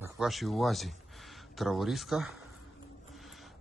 Так, вашій увазі траворізка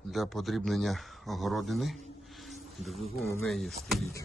для подрібнення огородини. Двигун у неї стоїть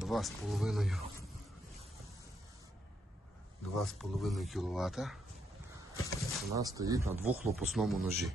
2,5 2,5 кВт. Вона стоїть на двохлопасному ножі.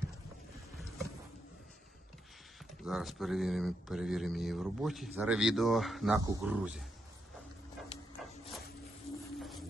Зараз перевіримо, перевіримо її в роботі. Зараз відео на кукурузі.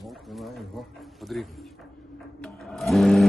От вона його подрібнить. Mm.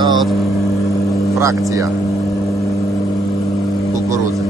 Така от фракція кукурудзи.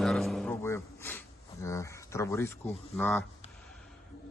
Зараз спробуємо е, траворізку на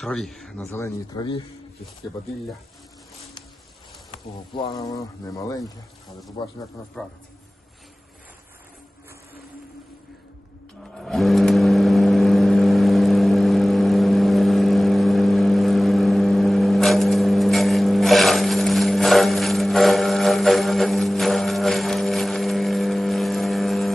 траві, на зеленій траві, таке бадилля. Такого плану воно, не маленьке, але побачимо, як воно справиться.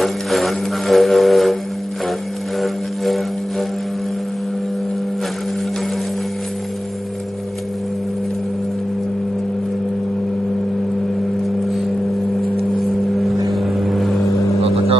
Ось така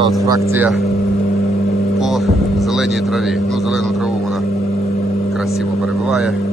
от фракція по зеленій траві. Ну, зелену траву вона красиво перебиває.